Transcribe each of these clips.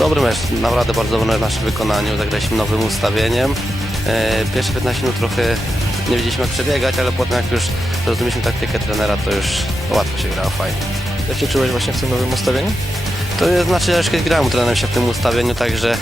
dobry mecz, naprawdę bardzo dobry w naszym wykonaniu. Zagraliśmy nowym ustawieniem. E, Pierwsze 15 minut trochę nie wiedzieliśmy jak przebiegać, ale potem jak już zrozumieliśmy taktykę trenera, to już łatwo się grało, fajnie. Jak się czułeś właśnie w tym nowym ustawieniu? To jest, znaczy, ja już kiedyś grałem u trenera się w tym ustawieniu, także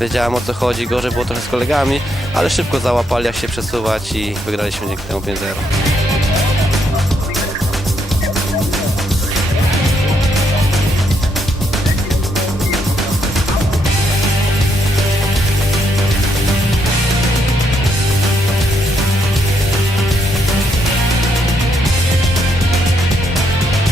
wiedziałem o co chodzi. Gorzej było trochę z kolegami, ale szybko załapali jak się przesuwać i wygraliśmy dzięki temu 5-0.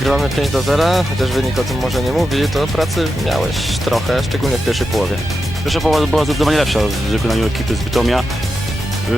Wygrywamy 5 do 0, chociaż wynik o tym może nie mówi, to pracy miałeś trochę, szczególnie w pierwszej połowie. Pierwsza połowa była zdecydowanie lepsza w wykonaniu ekipy z Bytomia. Yy,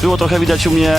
Było trochę widać u mnie,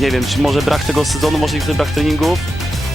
nie wiem, czy może brak tego sezonu, może niektóry brak treningów,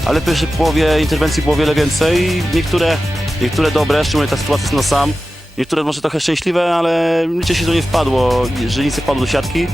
ale w pierwszej połowie interwencji było wiele więcej. Niektóre, niektóre dobre, szczególnie ta sytuacja z na sam. Niektóre może trochę szczęśliwe, ale liczy się, że nie wpadło, że nic nie wpadło do siatki.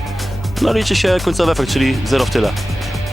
No liczy się końcowy efekt, czyli zero w tyle.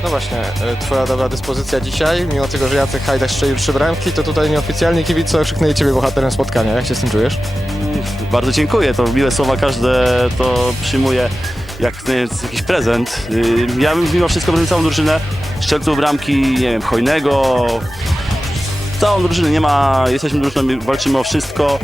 No właśnie, e, twoja dobra dyspozycja dzisiaj, mimo tego, że Jacek Hajdach strzelił trzy bramki, to tutaj nieoficjalnie kibice okrzyknęli ciebie bohaterem spotkania. Jak się z tym czujesz? Bardzo dziękuję, to miłe słowa, każde to przyjmuje jak jakiś prezent. Yy, Ja bym mimo wszystko bym całą drużynę, strzelców bramki, nie wiem, hojnego, całą drużynę, nie ma, jesteśmy drużyną, walczymy o wszystko,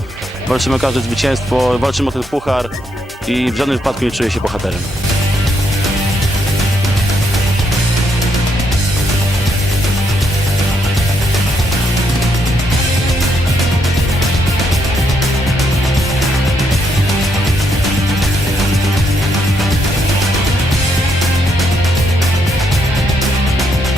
walczymy o każde zwycięstwo, walczymy o ten puchar i w żadnym wypadku nie czuję się bohaterem.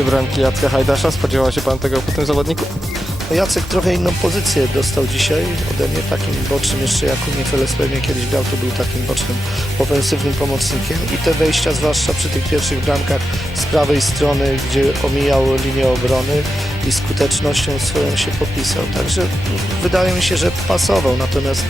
Trzy bramki Jacka Hajdasza, spodziewał się pan tego po tym zawodniku? No Jacek trochę inną pozycję dostał dzisiaj ode mnie, takim bocznym, jeszcze jak u mnie Feles pewnie kiedyś grał, to był takim bocznym, ofensywnym pomocnikiem. I te wejścia, zwłaszcza przy tych pierwszych bramkach z prawej strony, gdzie omijał linię obrony i skutecznością swoją się popisał, także wydaje mi się, że pasował, natomiast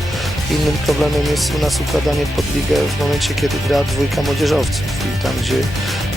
innym problemem jest u nas układanie pod ligę w momencie, kiedy gra dwójka młodzieżowców. I tam, gdzie,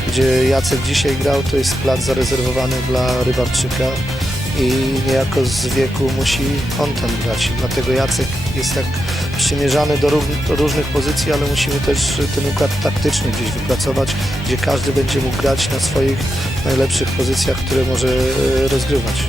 gdzie Jacek dzisiaj grał, to jest plac zarezerwowany dla Rybarczyka, i niejako z wieku musi on tam grać. Dlatego Jacek jest tak przymierzany do do różnych pozycji, ale musimy też ten układ taktyczny gdzieś wypracować, gdzie każdy będzie mógł grać na swoich najlepszych pozycjach, które może e, rozgrywać.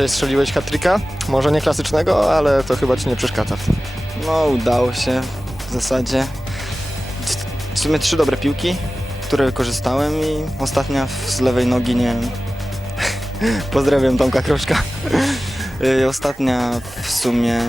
Dzisiaj strzeliłeś hat-tricka, może nie klasycznego, ale to chyba ci nie przeszkadza. No, udało się w zasadzie. W sumie trzy dobre piłki, które wykorzystałem i ostatnia z lewej nogi, nie wiem. Pozdrawiam Tomka Kroczka. Y, ostatnia w sumie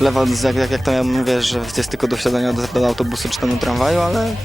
lewa, jak, jak, jak to ja mówię, że jest tylko do wsiadania do, do autobusu czy tam do tramwaju, ale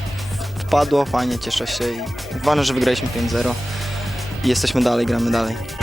wpadło, fajnie, cieszę się i ważne, że wygraliśmy 5-0 i jesteśmy dalej, gramy dalej.